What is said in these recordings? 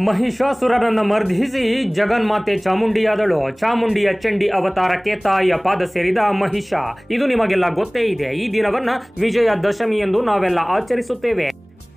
ಮಹಿಷಾಸುರನನ್ನ ಮರ್ಧಿಸಿ ಜಗನ್ಮಾತೆ ಚಾಮುಂಡಿಯಾದಳು. ಚಾಮುಂಡಿಯ ಚಂಡಿ ಅವತಾರಕ್ಕೆ ತಾಯಿಯ ಪಾದ ಸೇರಿದ ಮಹಿಷ. ಇದು ನಿಮಗೆಲ್ಲ ಗೊತ್ತೇ ಇದೆ. ಈ ದಿನವನ್ನ ವಿಜಯ ದಶಮಿ ಎಂದು ನಾವೆಲ್ಲ ಆಚರಿಸುತ್ತೇವೆ.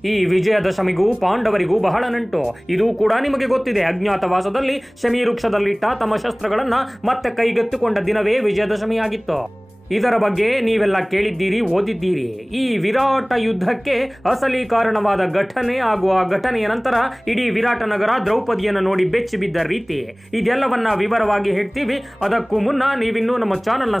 ಈ ವಿಜಯದಶಮಿಗೂ ಪಾಂಡವರಿಗೂ ಬಹಳ ನಂಟು. ಇದು ಕೂಡ ನಿಮಗೆ ಗೊತ್ತಿದೆ. ಅಜ್ಞಾತವಾಸದಲ್ಲಿ ಶಮಿ ವೃಕ್ಷದಲ್ಲಿಟ್ಟ ತಮ್ಮ ಶಸ್ತ್ರಗಳನ್ನ ಮತ್ತೆ ಕೈಗೆತ್ತಿಕೊಂಡ ದಿನವೇ ವಿಜಯದಶಮಿಯಾಗಿತ್ತು ಇದರ ಬಗ್ಗೆ ನೀವೆಲ್ಲ ಕೇಳಿದ್ದೀರಿ, ಓದಿದ್ದೀರಿ. ಈ ವಿರಾಟ ಯುದ್ಧಕ್ಕೆ ಅಸಲಿ ಕಾರಣವಾದ ಘಟನೆ ಹಾಗೂ ಆ ಘಟನೆಯ ನಂತರ ಇಡೀ ವಿರಾಟ ನಗರ ದ್ರೌಪದಿಯನ್ನು ನೋಡಿ ಬೆಚ್ಚಿ ಬಿದ್ದ ರೀತಿ. ಇದೆಲ್ಲವನ್ನ ವಿವರವಾಗಿ ಹೇಳ್ತೀವಿ. ಅದಕ್ಕೂ ಮುನ್ನ ನೀವಿನ್ನೂ ನಮ್ಮ ಚಾನಲ್ನ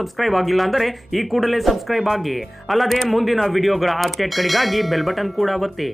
ಸಬ್ಸ್ಕ್ರೈಬ್ ಆಗಿಲ್ಲ ಅಂದರೆ ಈ ಕೂಡಲೇ ಸಬ್ಸ್ಕ್ರೈಬ್ ಆಗಿ. ಅಲ್ಲದೆ ಮುಂದಿನ ವಿಡಿಯೋಗಳ ಅಪ್ಡೇಟ್ಗಳಿಗಾಗಿ ಬೆಲ್ ಬಟನ್ ಕೂಡ ಒತ್ತಿ.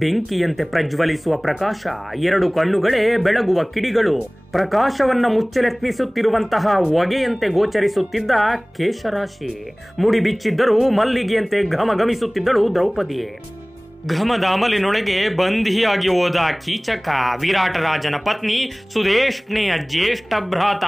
ಬೆಂಕಿಯಂತೆ ಪ್ರಜ್ವಲಿಸುವ ಪ್ರಕಾಶ, ಎರಡು ಕಣ್ಣುಗಳೇ ಬೆಳಗುವ ಕಿಡಿಗಳು. ಪ್ರಕಾಶವನ್ನ ಮುಚ್ಚಲೆತ್ನಿಸುತ್ತಿರುವಂತಹ ಹೊಗೆಯಂತೆ ಗೋಚರಿಸುತ್ತಿದ್ದ ಕೇಶರಾಶಿ. ಮುಡಿ ಬಿಚ್ಚಿದ್ದರೂ ಮಲ್ಲಿಗೆಯಂತೆ ಘಮಘಮಿಸುತ್ತಿದ್ದಳು ದ್ರೌಪದಿ ಘಮದ ಅಮಲಿನೊಳಗೆ ಬಂಧಿಯಾಗಿ ಹೋದ ಕೀಚಕ, ವಿರಾಟ ರಾಜನ ಪತ್ನಿ ಸುದೇಶ್ನೆಯ ಜ್ಯೇಷ್ಠ ಭ್ರಾತ.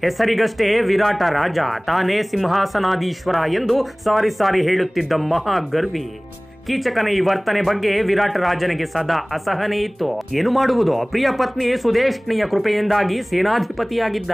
ಹೆಸರಿಗಷ್ಟೇ ವಿರಾಟ ರಾಜ, ತಾನೇ ಸಿಂಹಾಸನಾದೀಶ್ವರ ಎಂದು ಸಾರಿ ಸಾರಿ ಹೇಳುತ್ತಿದ್ದ ಮಹಾಗರ್ವಿ. ಕೀಚಕನ ಈ ವರ್ತನೆ ಬಗ್ಗೆ ವಿರಾಟ ರಾಜನಿಗೆ ಸದಾ ಅಸಹನೆ ಇತ್ತು. ಏನು ಮಾಡುವುದು? ಪ್ರಿಯ ಪತ್ನಿ ಸುದೇಶ್ನಿಯ ಕೃಪೆಯಿಂದಾಗಿ ಸೇನಾಧಿಪತಿಯಾಗಿದ್ದ.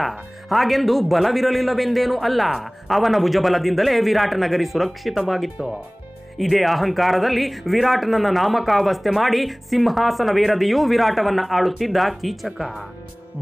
ಹಾಗೆಂದು ಬಲವಿರಲಿಲ್ಲವೆಂದೇನೂ ಅಲ್ಲ. ಅವನ ಭುಜಬಲದಿಂದಲೇ ವಿರಾಟ್ ನಗರಿ ಸುರಕ್ಷಿತವಾಗಿತ್ತು. ಇದೇ ಅಹಂಕಾರದಲ್ಲಿ ವಿರಾಟನನ್ನ ನಾಮಕಾವಸ್ಥೆ ಮಾಡಿ ಸಿಂಹಾಸನವೇರದೆಯೂ ವಿರಾಟವನ್ನ ಆಳುತ್ತಿದ್ದ ಕೀಚಕ.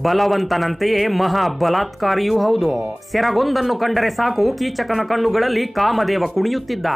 ಬಲವಂತನಂತೆಯೇ ಮಹಾ ಬಲಾತ್ಕಾರಿಯೂ ಹೌದು. ಸೆರಗೊಂದನ್ನು ಕಂಡರೆ ಸಾಕು, ಕೀಚಕನ ಕಣ್ಣುಗಳಲ್ಲಿ ಕಾಮದೇವ ಕುಣಿಯುತ್ತಿದ್ದ.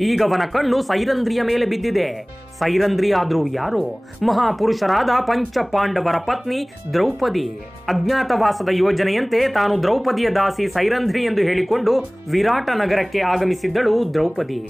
ಈಗವನ ಕಣ್ಣು ಸೈರಂಧ್ರಿಯ ಮೇಲೆ ಬಿದ್ದಿದೆ. ಸೈರಂಧ್ರಿ ಆದ್ರೂ ಯಾರು? ಮಹಾಪುರುಷರಾದ ಪಂಚ ಪಾಂಡವರ ಪತ್ನಿ ದ್ರೌಪದಿ. ಅಜ್ಞಾತವಾಸದ ಯೋಜನೆಯಂತೆ ತಾನು ದ್ರೌಪದಿಯ ದಾಸಿ ಸೈರಂಧ್ರಿ ಎಂದು ಹೇಳಿಕೊಂಡು ವಿರಾಟ ನಗರಕ್ಕೆ ಆಗಮಿಸಿದ್ದಳು ದ್ರೌಪದಿ.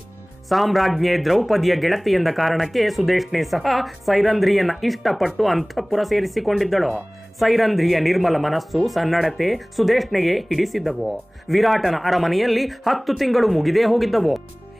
ಸಾಮ್ರಾಜ್ಞೆ ದ್ರೌಪದಿಯ ಗೆಳತಿ ಎಂದ ಕಾರಣಕ್ಕೆ ಸುದೇಶ್ನೆ ಸಹ ಸೈರಂಧ್ರಿಯನ್ನ ಇಷ್ಟಪಟ್ಟು ಅಂತಃಪುರ ಸೇರಿಸಿಕೊಂಡಿದ್ದಳು. ಸೈರಂಧ್ರಿಯ ನಿರ್ಮಲ ಮನಸ್ಸು, ಸನ್ನಡತೆ, ಸುದೇಶ್ನೆಗೆ ಹಿಡಿಸಿದ್ದವು. ವಿರಾಟನ ಅರಮನೆಯಲ್ಲಿ ಹತ್ತು ತಿಂಗಳು ಮುಗಿದೇ ಹೋಗಿದ್ದವು.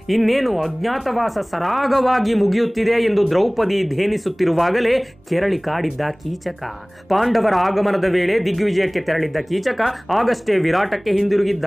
ಇನ್ನೇನು ಅಜ್ಞಾತವಾಸ ಸರಾಗವಾಗಿ ಮುಗಿಯುತ್ತಿದೆ ಎಂದು ದ್ರೌಪದಿ ಧೇನಿಸುತ್ತಿರುವಾಗಲೇ ಕೆರಳಿ ಕಾಡಿದ್ದ ಕೀಚಕ. ಪಾಂಡವರ ಆಗಮನದ ವೇಳೆ ದಿಗ್ವಿಜಯಕ್ಕೆ ತೆರಳಿದ್ದ ಕೀಚಕ ಆಗಷ್ಟೇ ವಿರಾಟಕ್ಕೆ ಹಿಂದಿರುಗಿದ್ದ.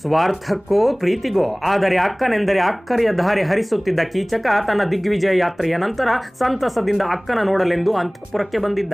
ಸ್ವಾರ್ಥಕ್ಕೋ ಪ್ರೀತಿಗೋ, ಆದರೆ ಅಕ್ಕನೆಂದರೆ ಅಕ್ಕರೆಯ ಧಾರೆ ಹರಿಸುತ್ತಿದ್ದ ಕೀಚಕ ತನ್ನ ದಿಗ್ವಿಜಯ ಯಾತ್ರೆಯ ನಂತರ ಸಂತಸದಿಂದ ಅಕ್ಕನ ನೋಡಲೆಂದು ಅಂತಃಪುರಕ್ಕೆ ಬಂದಿದ್ದ.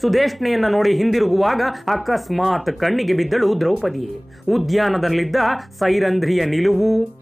ಸುದೇಶ್ನೆಯನ್ನ ನೋಡಿ ಹಿಂದಿರುಗುವಾಗ ಅಕಸ್ಮಾತ್ ಕಣ್ಣಿಗೆ ಬಿದ್ದಳು ದ್ರೌಪದಿ. ಉದ್ಯಾನದಲ್ಲಿದ್ದ ಸೈರಂಧ್ರಿಯ ನಿಲುವು.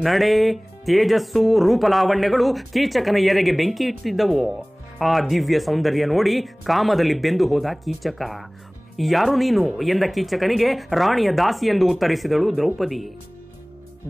ನಡೆ ತೇಜಸ್ಸು ರೂಪಲಾವಣ್ಯಗಳು ಕೀಚಕನ ಎರೆಗೆ ಬೆಂಕಿ ಇಟ್ಟಿದ್ದವು. ಆ ದಿವ್ಯ ಸೌಂದರ್ಯ ನೋಡಿ ಕಾಮದಲ್ಲಿ ಬೆಂದು ಹೋದ ಕೀಚಕ. ಯಾರು ನೀನು? ಎಂದ ಕೀಚಕನಿಗೆ ರಾಣಿಯ ದಾಸಿ ಎಂದು ಉತ್ತರಿಸಿದಳು ದ್ರೌಪದಿ.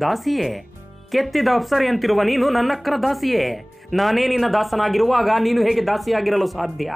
ದಾಸಿಯೇ, ಕೆತ್ತಿದ ಅಪ್ಸರೆಯಂತಿರುವ ನೀನು ನನ್ನಕ್ಕನ ದಾಸಿಯೇ. ನಾನೇ ನಿನ್ನ ದಾಸನಾಗಿರುವಾಗ ನೀನು ಹೇಗೆ ದಾಸಿಯಾಗಿರಲು ಸಾಧ್ಯ?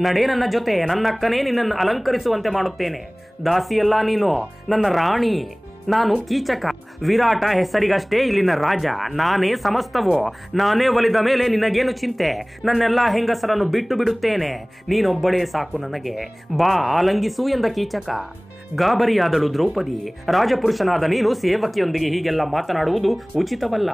ನಡೆ ನನ್ನ ಜೊತೆ ನನ್ನಕ್ಕನೇ ನಿನ್ನನ್ನು ಅಲಂಕರಿಸುವಂತೆ ಮಾಡುತ್ತೇನೆ. ದಾಸಿಯಲ್ಲ ನೀನು, ನನ್ನ ರಾಣಿ. ನಾನು ಕೀಚಕ. ವಿರಾಟ ಹೆಸರಿಗಷ್ಟೇ ಇಲ್ಲಿನ ರಾಜ. ನಾನೇ ಸಮಸ್ತವೋ. ನಾನೇ ಒಲಿದ ಮೇಲೆ ನಿನಗೇನು ಚಿಂತೆ? ನನ್ನೆಲ್ಲ ಹೆಂಗಸರನ್ನು ಬಿಟ್ಟು ಬಿಡುತ್ತೇನೆ. ನೀನೊಬ್ಬಳೇ ಸಾಕು ನನಗೆ. ಬಾ, ಆಲಂಗಿಸು ಎಂದ ಕೀಚಕ. ಗಾಬರಿಯಾದಳು ದ್ರೌಪದಿ. ರಾಜಪುರುಷನಾದ ನೀನು ಸೇವಕಿಯೊಂದಿಗೆ ಹೀಗೆಲ್ಲ ಮಾತನಾಡುವುದು ಉಚಿತವಲ್ಲ.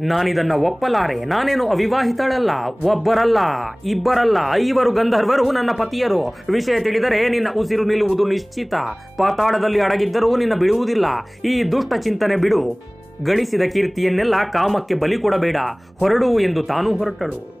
ನಾನಿದನ್ನ ಒಪ್ಪಲಾರೆ, ನಾನೇನು ಅವಿವಾಹಿತಳಲ್ಲ, ಒಬ್ಬರಲ್ಲ, ಇಬ್ಬರಲ್ಲ, ಐವರು ಗಂಧರ್ವರು ನನ್ನ ಪತಿಯರು. ವಿಷಯ ತಿಳಿದರೆ ನಿನ್ನ ಉಸಿರು ನಿಲ್ಲುವುದು ನಿಶ್ಚಿತ. ಪಾತಾಳದಲ್ಲಿ ಅಡಗಿದ್ದರೂ ನಿನ್ನ ಬಿಡುವುದಿಲ್ಲ ಈ ದುಷ್ಟ ಚಿಂತನೆ ಬಿಡು. ಗಳಿಸಿದ ಕೀರ್ತಿಯನ್ನೆಲ್ಲ ಕಾಮಕ್ಕೆ ಬಲಿ ಕೊಡಬೇಡ. ಹೊರಡು ಎಂದು ತಾನೂ ಹೊರಟಳು.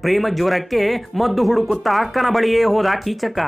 ಪ್ರೇಮ ಜ್ವರಕ್ಕೆ ಮದ್ದು ಹುಡುಕುತ್ತಾ ಅಕ್ಕನ ಬಳಿಯೇ ಹೋದ ಕೀಚಕ.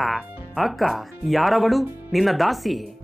ಅಕ್ಕ, ಯಾರವಳು? ನಿನ್ನ ದಾಸಿ?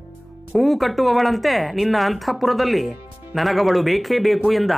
ಹೂ ಕಟ್ಟುವವಳಂತೆ ನಿನ್ನ ಅಂತಃಪುರದಲ್ಲಿ. ನನಗವಳು ಬೇಕೇ ಬೇಕು ಎಂದ.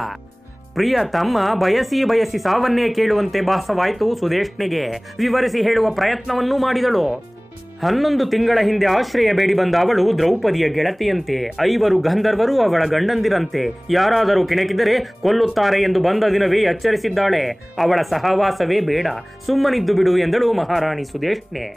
ಪ್ರಿಯ ತಮ್ಮ, ಬಯಸಿ ಬಯಸಿ ಸಾವನ್ನೇ ಕೇಳುವಂತೆ ಭಾಸವಾಯಿತು ಸುದೇಶ್ನಿಗೆ. ವಿವರಿಸಿ ಹೇಳುವ ಪ್ರಯತ್ನವನ್ನೂ ಮಾಡಿದಳು. ಹನ್ನೊಂದು ತಿಂಗಳ ಹಿಂದೆ ಆಶ್ರಯ ಬೇಡಿ ಬಂದ ಅವಳು ದ್ರೌಪದಿಯ ಗೆಳತಿಯಂತೆ, ಐವರು ಗಂಧರ್ವರು ಅವಳ ಗಂಡಂದಿರಂತೆ. ಯಾರಾದರೂ ಕೆಣಕಿದರೆ ಕೊಲ್ಲುತ್ತಾರೆ ಎಂದು ಬಂದ ದಿನವೇ ಎಚ್ಚರಿಸಿದ್ದಾಳೆ. ಅವಳ ಸಹವಾಸವೇ ಬೇಡ, ಸುಮ್ಮನಿದ್ದು ಬಿಡು ಎಂದಳು ಮಹಾರಾಣಿ ಸುದೇಶ್ನೆ.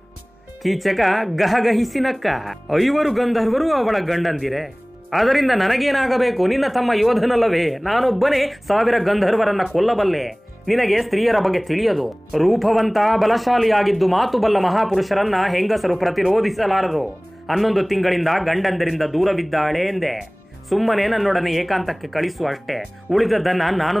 ಕೀಚಕ ಗಹಗಹಿಸಿನಕ್ಕ, ಐವರು ಗಂಧರ್ವರು ಅವಳ ಗಂಡಂದಿರೆ. ಅದರಿಂದ ನನಗೇನಾಗಬೇಕು? ನಿನ್ನ ತಮ್ಮ ಯೋಧನಲ್ಲವೇ? ನಾನೊಬ್ಬನೇ ಸಾವಿರ ಗಂಧರ್ವರನ್ನ ಕೊಲ್ಲಬಲ್ಲೆ. ನಿನಗೆ ಸ್ತ್ರೀಯರ ಬಗ್ಗೆ ತಿಳಿಯದು. ರೂಪವಂತ ಬಲಶಾಲಿಯಾಗಿದ್ದು ಮಾತು ಬಲ್ಲ ಮಹಾಪುರುಷರನ್ನ ಹೆಂಗಸರು ಪ್ರತಿರೋಧಿಸಲಾರರು. ಹನ್ನೊಂದು ತಿಂಗಳಿಂದ ಗಂಡಂದರಿಂದ ದೂರವಿದ್ದಾಳೆ ಎಂದೆ. ಸುಮ್ಮನೆ ನನ್ನೊಡನೆ ಏಕಾಂತಕ್ಕೆ ಕಳಿಸು ಅಷ್ಟೇ ಉಳಿದದ್ದನ್ನ ನಾನು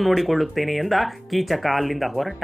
ನೋಡಿಕೊಳ್ಳುತ್ತೇನೆ ಎಂದ ಕೀಚಕ ಅಲ್ಲಿಂದ ಹೊರಟ.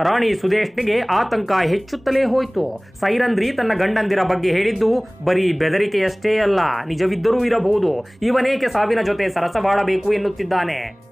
ರಾಣಿ ಸುದೇಶ್ನಿಗೆ ಆತಂಕ ಹೆಚ್ಚುತ್ತಲೇ ಹೋಯಿತು. ಸೈರಂದ್ರಿ ತನ್ನ ಗಂಡಂದಿರ ಬಗ್ಗೆ ಹೇಳಿದ್ದು ಬರೀ ಬೆದರಿಕೆಯಷ್ಟೇ ಅಲ್ಲ, ನಿಜವಿದ್ದರೂ ಇರಬಹುದು. ಇವನೇಕೆ ಸಾವಿನ ಜೊತೆ ಸರಸವಾಡಬೇಕು ಎನ್ನುತ್ತಿದ್ದಾನೆ.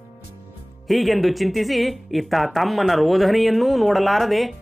ಹೀಗೆಂದು ಚಿಂತಿಸಿ ಇತ್ತ ತಮ್ಮನ ರೋಧನೆಯನ್ನೂ ನೋಡಲಾರದೆ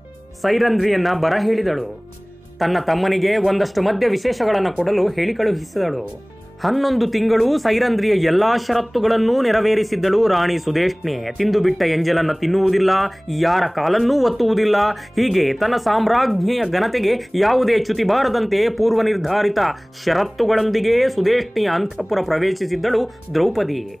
ಸೈರಂದ್ರಿಯನ್ನ ಬರ ಹೇಳಿದಳು ತನ್ನ ತಮ್ಮನಿಗೆ ಒಂದಷ್ಟು ಮದ್ಯ ವಿಶೇಷಗಳನ್ನು ಕೊಡಲು ಹೇಳಿ ಕಳುಹಿಸಿದಳು. ಹನ್ನೊಂದು ತಿಂಗಳು ಸೈರಂದ್ರಿಯ ಎಲ್ಲಾ ಷರತ್ತುಗಳನ್ನೂ ನೆರವೇರಿಸಿದ್ದಳು ರಾಣಿ ಸುದೇಶ್ನೆ ತಿಂದು ಬಿಟ್ಟ ಎಂಜಲನ್ನ ತಿನ್ನುವುದಿಲ್ಲ, ಯಾರ ಕಾಲನ್ನೂ ಒತ್ತುವುದಿಲ್ಲ. ಹೀಗೆ ತನ್ನ ಸಾಮ್ರಾಜ್ಞೆಯ ಘನತೆಗೆ ಯಾವುದೇ ಚ್ಯುತಿ ಬಾರದಂತೆ ಪೂರ್ವ ನಿರ್ಧಾರಿತ ಷರತ್ತುಗಳೊಂದಿಗೆ ಸುದೇಶ್ನಿಯ ಅಂತಃಪುರ ಪ್ರವೇಶಿಸಿದ್ದಳು ದ್ರೌಪದಿ.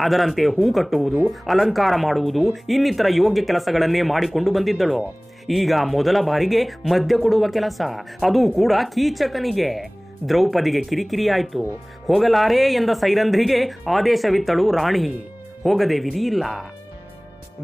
ಅದರಂತೆ ಹೂ ಕಟ್ಟುವುದು, ಅಲಂಕಾರ ಮಾಡುವುದು, ಇನ್ನಿತರ ಯೋಗ್ಯ ಕೆಲಸಗಳನ್ನೇ ಮಾಡಿಕೊಂಡು ಬಂದಿದ್ದಳು. ಈಗ ಮೊದಲ ಬಾರಿಗೆ ಮದ್ಯ ಕೊಡುವ ಕೆಲಸ, ಅದು ಕೂಡ ಕೀಚಕನಿಗೆ. ದ್ರೌಪದಿಗೆ ಕಿರಿಕಿರಿಯಾಯಿತು. ಹೋಗಲಾರೆ ಎಂದ ಸೈರಂಧ್ರಿಗೆ ಆದೇಶವಿತ್ತಳು ರಾಣಿ. ಹೋಗದೆ ವಿಧಿಯಿಲ್ಲ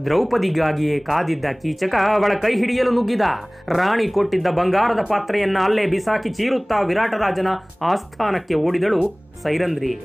ದ್ರೌಪದಿಗಾಗಿಯೇ ಕಾದಿದ್ದ ಕೀಚಕ ಅವಳ ಕೈ ಹಿಡಿಯಲು ನುಗ್ಗಿದ. ರಾಣಿ ಕೊಟ್ಟಿದ್ದ ಬಂಗಾರದ ಪಾತ್ರೆಯನ್ನ ಅಲ್ಲೇ ಬಿಸಾಕಿ ಚೀರುತ್ತಾ ವಿರಾಟರಾಜನ ಆಸ್ಥಾನಕ್ಕೆ ಓಡಿದಳು ಸೈರಂಧ್ರಿ.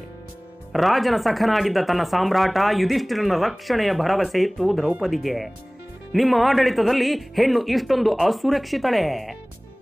ರಾಜನ ಸಖನಾಗಿದ್ದ ತನ್ನ ಸಾಮ್ರಾಟ ಯುಧಿಷ್ಠಿರನ ರಕ್ಷಣೆಯ ಭರವಸೆ ಇತ್ತು ದ್ರೌಪದಿಗೆ. ನಿಮ್ಮ ಆಡಳಿತದಲ್ಲಿ ಹೆಣ್ಣು ಇಷ್ಟೊಂದು ಅಸುರಕ್ಷಿತಳೆ.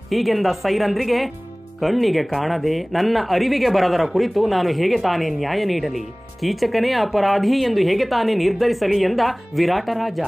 ಹೀಗೆಂದ ಸೈರಂಧ್ರಿಗೆ ಕಣ್ಣಿಗೆ ಕಾಣದೆ ನನ್ನ ಅರಿವಿಗೆ ಬರದರ ಕುರಿತು ನಾನು ಹೇಗೆ ತಾನೇ ನ್ಯಾಯ ನೀಡಲಿ? ಕೀಚಕನೇ ಅಪರಾಧಿ ಎಂದು ಹೇಗೆ ತಾನೇ ನಿರ್ಧರಿಸಲಿ ಎಂದ ವಿರಾಟ ರಾಜ.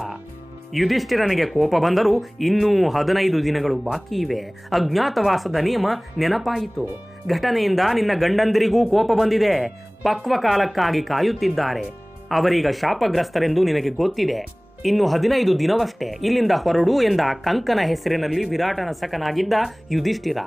ಯುಧಿಷ್ಠಿರನಿಗೆ ಕೋಪ ಬಂದರೂ ಇನ್ನೂ ಹದಿನೈದು ದಿನಗಳು ಬಾಕಿ ಇವೆ. ಅಜ್ಞಾತವಾಸದ ನಿಯಮ ನೆನಪಾಯಿತು. ಘಟನೆಯಿಂದ ನಿನ್ನ ಗಂಡಂದಿರಿಗೂ ಕೋಪ ಬಂದಿದೆ. ಪಕ್ವ ಕಾಲಕ್ಕಾಗಿ ಕಾಯುತ್ತಿದ್ದಾರೆ. ಅವರೀಗ ಶಾಪಗ್ರಸ್ತರೆಂದು ನಿನಗೆ ಗೊತ್ತಿದೆ. ಇನ್ನು ಹದಿನೈದು ದಿನವಷ್ಟೇ ಇಲ್ಲಿಂದ ಹೊರಡು ಎಂದ ಕಂಕನ ಹೆಸರಿನಲ್ಲಿ ವಿರಾಟನ ಸಕನಾಗಿದ್ದ ಯುಧಿಷ್ಠಿರ.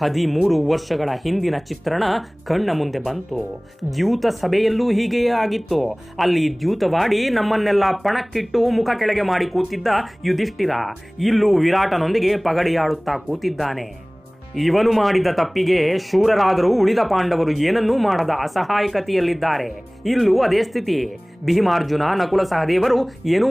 ಹದಿಮೂರು ವರ್ಷಗಳ ಹಿಂದಿನ ಚಿತ್ರಣ ಕಣ್ಣ ಮುಂದೆ ಬಂತು. ದ್ಯೂತ ಸಭೆಯಲ್ಲೂ ಹೀಗೆಯೇ ಆಗಿತ್ತು. ಅಲ್ಲಿ ದ್ಯೂತವಾಡಿ ನಮ್ಮನ್ನೆಲ್ಲ ಪಣಕ್ಕಿಟ್ಟು ಮುಖ ಕೆಳಗೆ ಮಾಡಿ ಕೂತಿದ್ದ ಯುಧಿಷ್ಠಿರ. ಇಲ್ಲೂ ವಿರಾಟನೊಂದಿಗೆ ಪಗಡಿಯಾಡುತ್ತಾ ಕೂತಿದ್ದಾನೆ. ಇವನು ಮಾಡಿದ ತಪ್ಪಿಗೆ ಶೂರರಾದರೂ ಉಳಿದ ಪಾಂಡವರು ಏನನ್ನೂ ಮಾಡದ ಅಸಹಾಯಕತೆಯಲ್ಲಿದ್ದಾರೆ. ಇಲ್ಲೂ ಅದೇ ಸ್ಥಿತಿ. ಭೀಮಾರ್ಜುನ, ನಕುಲ ಸಹದೇವರು ಏನೂ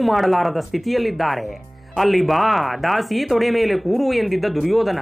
ಮಾಡಲಾರದ ಸ್ಥಿತಿಯಲ್ಲಿದ್ದಾರೆ. ಅಲ್ಲಿ ಬಾ, ದಾಸಿ ತೊಡೆ ಮೇಲೆ ಕೂರು ಎಂದಿದ್ದ ದುರ್ಯೋಧನ.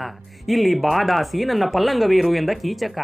ಇಲ್ಲಿ ಬಾದಾಸಿ ನನ್ನ ಪಲ್ಲಂಗವೇರು ಎಂದ ಕೀಚಕ.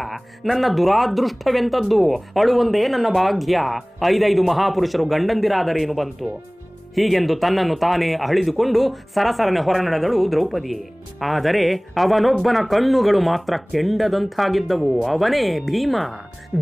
ನನ್ನ ದುರಾದೃಷ್ಟವೆಂತದ್ದು? ಅಳುವಂದೇ ನನ್ನ ಭಾಗ್ಯ. ಐದೈದು ಮಹಾಪುರುಷರು ಗಂಡಂದಿರಾದರೇನು ಬಂತು? ಹೀಗೆಂದು ತನ್ನನ್ನು ತಾನೇ ಅಳಿದುಕೊಂಡು ಸರಸರನೆ ಹೊರನಡೆದಳು ದ್ರೌಪದಿ. ಆದರೆ ಅವನೊಬ್ಬನ ಕಣ್ಣುಗಳು ಮಾತ್ರ ಕೆಂಡದಂತಾಗಿದ್ದವು. ಅವನೇ ಭೀಮ.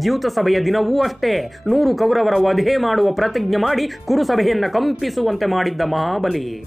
ದ್ಯೂತ ಸಭೆಯ ದಿನವೂ ಅಷ್ಟೇ. ನೂರು ಕೌರವರ ವಧೆ ಮಾಡುವ ಪ್ರತಿಜ್ಞೆ ಮಾಡಿ ಕುರುಸಭೆಯನ್ನ ಕಂಪಿಸುವಂತೆ ಮಾಡಿದ್ದ ಮಹಾಬಲಿ.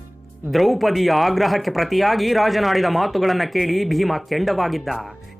ದ್ರೌಪದಿಯ ಆಗ್ರಹಕ್ಕೆ ಪ್ರತಿಯಾಗಿ ರಾಜನಾಡಿದ ಮಾತುಗಳನ್ನು ಕೇಳಿ ಭೀಮ ಕೆಂಡವಾಗಿದ್ದ.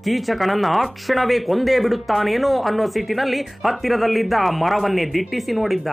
ಕೀಚಕನನ್ನ ಆ ಕ್ಷಣವೇ ಕೊಂದೇ ಬಿಡುತ್ತಾನೇನೋ ಅನ್ನೋ ಸಿಟ್ಟಿನಲ್ಲಿ ಹತ್ತಿರದಲ್ಲಿದ್ದ ಮರವನ್ನೇ ದಿಟ್ಟಿಸಿ ನೋಡಿದ್ದ.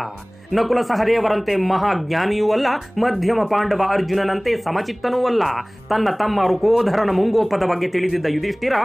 ನಕುಲ ಸಹದೇವರಂತೆ ಮಹಾಜ್ಞಾನಿಯೂ ಅಲ್ಲ, ಮಧ್ಯಮ ಪಾಂಡವ ಅರ್ಜುನನಂತೆ ಸಮಚಿತ್ತನೂ ಅಲ್ಲ. ತನ್ನ ತಮ್ಮ ರುಕೋಧರನ ಮುಂಗೋಪದ ಬಗ್ಗೆ ತಿಳಿದಿದ್ದ ಯುಧಿಷ್ಠಿರ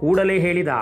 ಕೂಡಲೇ ಹೇಳಿದ,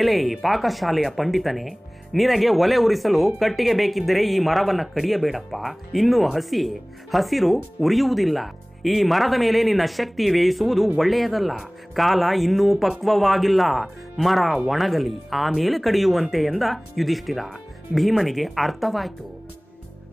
ಎಲೆ, ಪಾಕಶಾಲೆಯ ಪಂಡಿತನೇ ನಿನಗೆ ಒಲೆ ಉರಿಸಲು ಕಟ್ಟಿಗೆ ಬೇಕಿದ್ದರೆ ಈ ಮರವನ್ನ ಕಡಿಯಬೇಡಪ್ಪ. ಇನ್ನೂ ಹಸಿ, ಹಸಿರು ಉರಿಯುವುದಿಲ್ಲ. ಈ ಮರದ ಮೇಲೆ ನಿನ್ನ ಶಕ್ತಿ ವ್ಯಯಿಸುವುದು ಒಳ್ಳೆಯದಲ್ಲ. ಕಾಲ ಇನ್ನೂ ಪಕ್ವವಾಗಿಲ್ಲ. ಮರ ಒಣಗಲಿ ಆಮೇಲೆ ಕಡಿಯುವಂತೆ ಎಂದ ಯುಧಿಷ್ಠಿರ. ಭೀಮನಿಗೆ ಅರ್ಥವಾಯಿತು.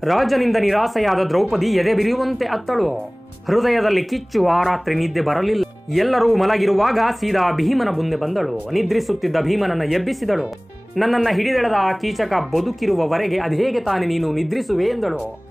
ರಾಜನಿಂದ ನಿರಾಸೆಯಾದ ದ್ರೌಪದಿ ಎದೆ ಬಿರಿಯುವಂತೆ ಅತ್ತಳು. ಹೃದಯದಲ್ಲಿ ಕಿಚ್ಚು ಆ ರಾತ್ರಿ ನಿದ್ದೆ ಬರಲಿಲ್ಲ. ಎಲ್ಲರೂ ಮಲಗಿರುವಾಗ ಸೀದಾ ಭೀಮನ ಮುಂದೆ ಬಂದಳು. ನಿದ್ರಿಸುತ್ತಿದ್ದ ಭೀಮನನ್ನ ಎಬ್ಬಿಸಿದಳು. ನನ್ನನ್ನ ಹಿಡಿದೆಳೆದ ಆ ಕೀಚಕ ಬದುಕಿರುವವರೆಗೆ ಅದು ಹೇಗೆ ತಾನೇ ನೀನು ನಿದ್ರಿಸುವೆ ಎಂದಳು.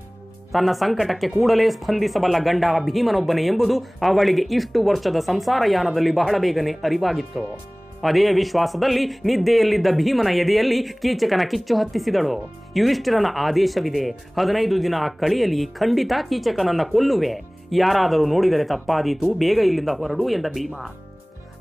ತನ್ನ ಸಂಕಟಕ್ಕೆ ಕೂಡಲೇ ಸ್ಪಂದಿಸಬಲ್ಲ ಗಂಡ ಭೀಮನೊಬ್ಬನೇ ಎಂಬುದು ಅವಳಿಗೆ ಇಷ್ಟು ವರ್ಷದ ಸಂಸಾರ ಯಾನದಲ್ಲಿ ಬಹಳ ಬೇಗನೆ ಅರಿವಾಗಿತ್ತು. ಅದೇ ವಿಶ್ವಾಸದಲ್ಲಿ ನಿದ್ದೆಯಲ್ಲಿದ್ದ ಭೀಮನ ಎದೆಯಲ್ಲಿ ಕೀಚಕನ ಕಿಚ್ಚು ಹತ್ತಿಸಿದಳು. ಯುಧಿಷ್ಠಿರನ ಆದೇಶವಿದೆ, ಹದಿನೈದು ದಿನ ಕಳಿಯಲಿ ಖಂಡಿತ ಕೀಚಕನನ್ನ ಕೊಲ್ಲುವೆ. ಯಾರಾದರೂ ನೋಡಿದರೆ ತಪ್ಪಾದೀತು, ಬೇಗ ಇಲ್ಲಿಂದ ಹೊರಡು ಎಂದ ಭೀಮ.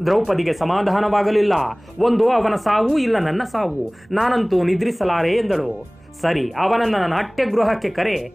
ದ್ರೌಪದಿಗೆ ಸಮಾಧಾನವಾಗಲಿಲ್ಲ. ಒಂದು, ಅವನ ಸಾವು ಇಲ್ಲ, ನನ್ನ ಸಾವು. ನಾನಂತೂ ನಿದ್ರಿಸಲಾರೆ ಎಂದಳು. ಸರಿ, ಅವನನ್ನ ನಾಟ್ಯಗೃಹಕ್ಕೆ ಕರೆ,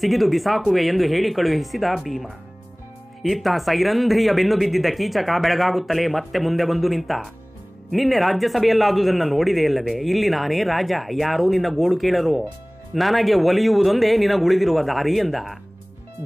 ಸಿಗಿದು ಬಿಸಾಕುವೆ ಎಂದು ಹೇಳಿ ಕಳುಹಿಸಿದ ಭೀಮ. ಇತ್ತ ಸೈರಂಧ್ರಿಯ ಬೆನ್ನು ಬಿದ್ದಿದ್ದ ಕೀಚಕ ಬೆಳಗಾಗುತ್ತಲೇ ಮತ್ತೆ ಮುಂದೆ ಬಂದು ನಿಂತ, ನಿನ್ನೆ ರಾಜ್ಯಸಭೆಯಲ್ಲಾದುದನ್ನು ನೋಡಿದೆಯಲ್ಲವೇ ಇಲ್ಲಿ ನಾನೇ ರಾಜ, ಯಾರೂ ನಿನ್ನ ಗೋಳು ಕೇಳರು? ನನಗೆ ಒಲಿಯುವುದೊಂದೇ ನಿನಗುಳಿದಿರುವ ದಾರಿ ಎಂದ.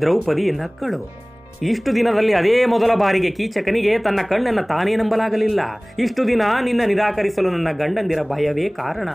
ದ್ರೌಪದಿ ನಕ್ಕಳು. ಇಷ್ಟು ದಿನದಲ್ಲಿ ಅದೇ ಮೊದಲ ಬಾರಿಗೆ ಕೀಚಕನಿಗೆ ತನ್ನ ಕಣ್ಣನ್ನು ತಾನೇ ನಂಬಲಾಗಲಿಲ್ಲ. ಇಷ್ಟು ದಿನ ನಿನ್ನ ನಿರಾಕರಿಸಲು ನನ್ನ ಗಂಡಂದಿರ ಭಯವೇ ಕಾರಣ.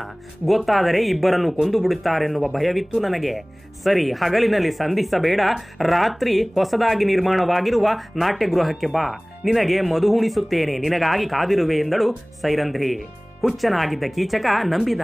ಗೊತ್ತಾದರೆ ಇಬ್ಬರನ್ನು ಕೊಂದು ಬಿಡುತ್ತಾರೆನ್ನುವ ಭಯವಿತ್ತು ನನಗೆ. ಸರಿ, ಹಗಲಿನಲ್ಲಿ ಸಂಧಿಸಬೇಡ. ರಾತ್ರಿ ಹೊಸದಾಗಿ ನಿರ್ಮಾಣವಾಗಿರುವ ನಾಟ್ಯಗೃಹಕ್ಕೆ ಬಾ. ನಿನಗೆ ಮಧುಹುಣಿಸುತ್ತೇನೆ ನಿನಗಾಗಿ ಕಾದಿರುವೆ ಎಂದಳು ಸೈರಂಧ್ರಿ. ಹುಚ್ಚನಾಗಿದ್ದ ಕೀಚಕ ನಂಬಿದ.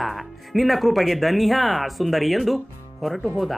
ನಿನ್ನ ಕೃಪೆಗೆ ಧನ್ಯ ಸುಂದರಿ ಎಂದು ಹೊರಟು ಹೋದ.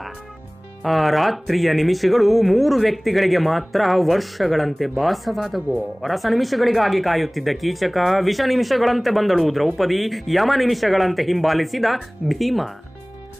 ಆ ರಾತ್ರಿಯ ನಿಮಿಷಗಳು ಮೂರು ವ್ಯಕ್ತಿಗಳಿಗೆ ಮಾತ್ರ ವರ್ಷಗಳಂತೆ ಭಾಸವಾದವು. ರಸ ನಿಮಿಷಗಳಿಗಾಗಿ ಕಾಯುತ್ತಿದ್ದ ಕೀಚಕ ವಿಷ ನಿಮಿಷಗಳಂತೆ ಬಂದಳು. ದ್ರೌಪದಿ ಯಮ ನಿಮಿಷಗಳಂತೆ ಹಿಂಬಾಲಿಸಿದ ಭೀಮ.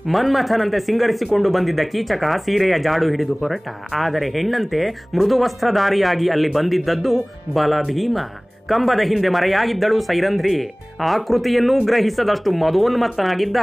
ಮನ್ಮಥನಂತೆ ಸಿಂಗರಿಸಿಕೊಂಡು ಬಂದಿದ್ದ ಕೀಚಕ ಸೀರೆಯ ಜಾಡು ಹಿಡಿದು ಹೊರಟ. ಆದರೆ ಹೆಣ್ಣಂತೆ ಮೃದುವಸ್ತ್ರಧಾರಿಯಾಗಿ ಅಲ್ಲಿ ಬಂದಿದ್ದದ್ದು ಬಲಭೀಮ. ಕಂಬದ ಹಿಂದೆ ಮರೆಯಾಗಿದ್ದಳು ಸೈರಂಧ್ರಿ. ಆಕೃತಿಯನ್ನೂ ಗ್ರಹಿಸದಷ್ಟು ಮದೋನ್ಮತ್ತನಾಗಿದ್ದ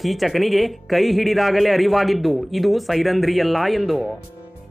ಕೀಚಕನಿಗೆ ಕೈ ಹಿಡಿದಾಗಲೇ ಅರಿವಾಗಿದ್ದು, ಇದು ಸೈರಂಧ್ರಿಯಲ್ಲ ಎಂದು.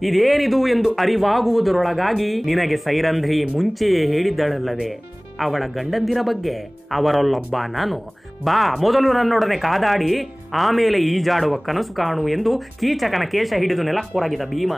ಇದೇನಿದು ಎಂದು ಅರಿವಾಗುವುದರೊಳಗಾಗಿ ನಿನಗೆ ಸೈರಂಧ್ರಿ ಮುಂಚೆಯೇ ಹೇಳಿದ್ದಳಲ್ಲದೆ ಅವಳ ಗಂಡಂದಿರ ಬಗ್ಗೆ ಅವರಲ್ಲೊಬ್ಬ ನಾನು. ಬಾ, ಮೊದಲು ನನ್ನೊಡನೆ ಕಾದಾಡಿ, ಆಮೇಲೆ ಈಜಾಡುವ ಕನಸು ಕಾಣು ಎಂದು ಕೀಚಕನ ಕೇಶ ಹಿಡಿದು ನೆಲಕ್ಕೊರಗಿದ ಭೀಮ.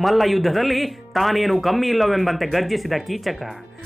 ಮಲ್ಲ ಯುದ್ಧದಲ್ಲಿ ತಾನೇನು ಕಮ್ಮಿ ಇಲ್ಲವೆಂಬಂತೆ ಗರ್ಜಿಸಿದ ಕೀಚಕ.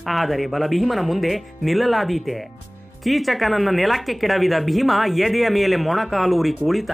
ಆದರೆ ಬಲಭೀಮನ ಮುಂದೆ ನಿಲ್ಲಲಾದೀತೆ. ಕೀಚಕನನ್ನ ನೆಲಕ್ಕೆ ಕೆಡವಿದ ಭೀಮ ಎದೆಯ ಮೇಲೆ ಮೊಣಕಾಲೂರಿ ಕುಳಿತ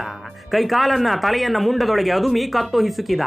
ಕೈಕಾಲನ್ನ ತಲೆಯನ್ನ ಮುಂಡದೊಳಗೆ ಅದುಮಿ ಕತ್ತು ಹಿಸುಕಿದ.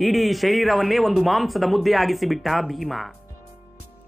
ಇಡೀ ಶರೀರವನ್ನೇ ಒಂದು ಮಾಂಸದ ಮುದ್ದೆಯಾಗಿಸಿ ಬಿಟ್ಟ ಭೀಮ.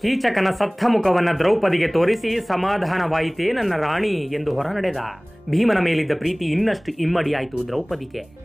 ಕೀಚಕನ ಸತ್ತ ಮುಖವನ್ನ ದ್ರೌಪದಿಗೆ ತೋರಿಸಿ ಸಮಾಧಾನವಾಯಿತೇ ನನ್ನ ರಾಣಿ ಎಂದು ಹೊರನಡೆದ. ಭೀಮನ ಮೇಲಿದ್ದ ಪ್ರೀತಿ ಇನ್ನಷ್ಟು ಇಮ್ಮಡಿಯಾಯಿತು ದ್ರೌಪದಿಗೆ.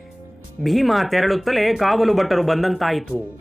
ಭೀಮ ತೆರಳುತ್ತಲೇ ಕಾವಲು ಭಟ್ಟರು ಬಂದಂತಾಯಿತು.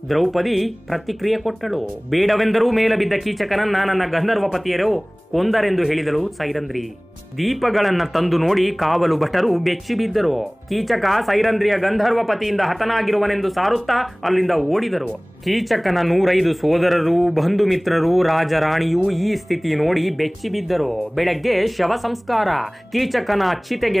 ದ್ರೌಪದಿ ಪ್ರತಿಕ್ರಿಯೆ ಕೊಟ್ಟಳು. ಬೇಡವೆಂದರೂ ಮೇಲೆ ಬಿದ್ದ ಕೀಚಕನನ್ನ ನನ್ನ ಗಂಧರ್ವಪತಿಯರು ಕೊಂದರೆಂದು ಹೇಳಿದಳು ಸೈರಂದ್ರಿ. ದೀಪಗಳನ್ನ ತಂದು ನೋಡಿ ಕಾವಲು ಭಟರು ಬೆಚ್ಚಿ ಬಿದ್ದರು. ಕೀಚಕ ಸೈರಂದ್ರಿಯ ಗಂಧರ್ವಪತಿಯಿಂದ ಹತನಾಗಿರುವನೆಂದು ಸಾರುತ್ತಾ ಅಲ್ಲಿಂದ ಓಡಿದರು. ಕೀಚಕನ ನೂರೈದು ಸೋದರರು, ಬಂಧು ಮಿತ್ರರು, ರಾಜರಾಣಿಯೂ ಈ ಸ್ಥಿತಿ ನೋಡಿ ಬೆಚ್ಚಿ ಬಿದ್ದರು. ಬೆಳಗ್ಗೆ ಶವ ಸಂಸ್ಕಾರ. ಕೀಚಕನ ಚಿತೆಗೆ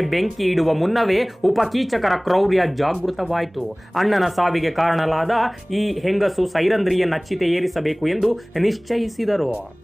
ಬೆಂಕಿ ಇಡುವ ಮುನ್ನವೇ ಉಪಕೀಚಕರ ಕ್ರೌರ್ಯ ಜಾಗೃತವಾಯಿತು. ಅಣ್ಣನ ಸಾವಿಗೆ ಕಾರಣಲಾದ ಈ ಹೆಂಗಸು ಸೈರಂದ್ರಿಯನ್ನ ಚಿತೆ ಏರಿಸಬೇಕು ಎಂದು ನಿಶ್ಚಯಿಸಿದರು.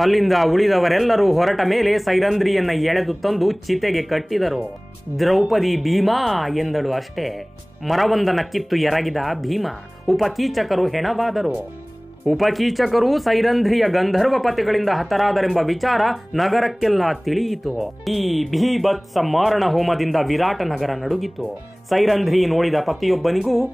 ಅಲ್ಲಿಂದ ಉಳಿದವರೆಲ್ಲರೂ ಹೊರಟ ಮೇಲೆ ಸೈರಂದ್ರಿಯನ್ನ ಎಳೆದು ತಂದು ಚಿತೆಗೆ ಕಟ್ಟಿದರು. ದ್ರೌಪದಿ ಭೀಮಾ ಎಂದಳು ಅಷ್ಟೇ. ಮರವೊಂದನ ಕಿತ್ತು ಎರಗಿದ ಭೀಮ, ಉಪಕೀಚಕರು ಹೆಣವಾದರು. ಉಪಕೀಚಕರು ಸೈರಂಧ್ರಿಯ ಗಂಧರ್ವಪತಿಗಳಿಂದ ಹತರಾದರೆಂಬ ವಿಚಾರ ನಗರಕ್ಕೆಲ್ಲ ತಿಳಿಯಿತು. ಈ ಭೀಭತ್ ಮಾರಣ ಹೋಮದಿಂದ ವಿರಾಟ ನಗರ ನಡುಗಿತು. ಸೈರಂಧ್ರಿ ನೋಡಿದ ಪತಿಯೊಬ್ಬನಿಗೂ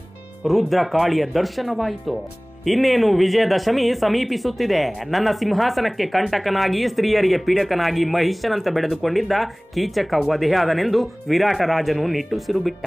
ರುದ್ರ ಕಾಳಿಯ ದರ್ಶನವಾಯಿತು. ಇನ್ನೇನು ವಿಜಯದಶಮಿ ಸಮೀಪಿಸುತ್ತಿದೆ. ನನ್ನ ಸಿಂಹಾಸನಕ್ಕೆ ಕಂಟಕನಾಗಿ, ಸ್ತ್ರೀಯರಿಗೆ ಪೀಡಕನಾಗಿ ಮಹಿಷನಂತ ಬೆಳೆದುಕೊಂಡಿದ್ದ ಕೀಚಕ ವಧೆಯಾದನೆಂದು ವಿರಾಟ ರಾಜನು ನಿಟ್ಟುಸಿರು ಬಿಟ್ಟ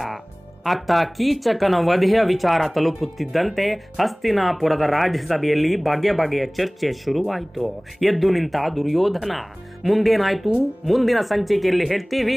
ಅತ್ತ ಕೀಚಕನ ವಧೆಯ ವಿಚಾರ ತಲುಪುತ್ತಿದ್ದಂತೆ ಹಸ್ತಿನಾಪುರದ ರಾಜ್ಯಸಭೆಯಲ್ಲಿ ಬಗೆ ಬಗೆಯ ಚರ್ಚೆ ಶುರುವಾಯಿತು. ಎದ್ದು ನಿಂತ ದುರ್ಯೋಧನ, ಮುಂದೇನಾಯ್ತು? ಮುಂದಿನ ಸಂಚಿಕೆಯಲ್ಲಿ ಹೇಳ್ತೀವಿ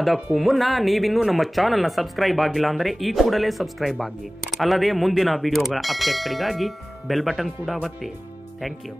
ಅದಕ್ಕೂ ಮುನ್ನ ನೀವಿನ್ನೂ ನಮ್ಮ ಚಾನಲ್ನ ಸಬ್ಸ್ಕ್ರೈಬ್ ಆಗಿಲ್ಲ ಅಂದರೆ ಈ ಕೂಡಲೇ ಸಬ್ಸ್ಕ್ರೈಬ್ ಆಗಿ. ಅಲ್ಲದೆ ಮುಂದಿನ ವಿಡಿಯೋಗಳ ಅಪ್ಡೇಟ್ಗಳಿಗಾಗಿ ಬೆಲ್ ಬಟನ್ ಕೂಡ ಒತ್ತಿ. Thank you.